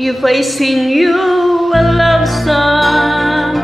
If I sing you a love song,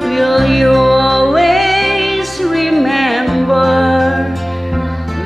will you always remember?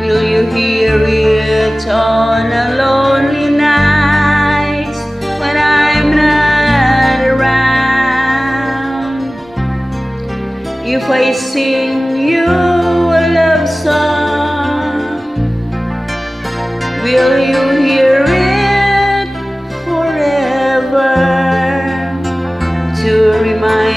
Will you hear it on a lonely night when I'm not around? If I sing you a love song, will you hear it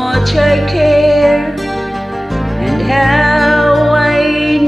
much I care and how I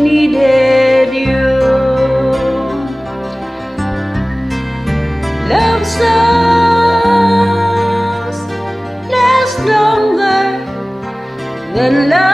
needed you? Love songs last longer than lovers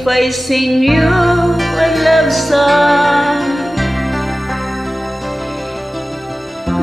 If I sing you a love song,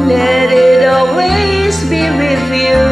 let it always be with you.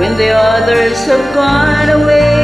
When the others have gone away,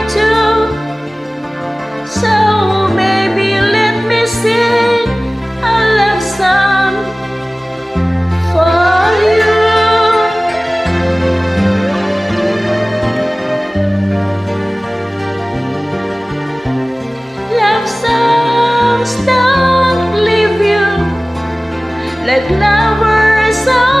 never sound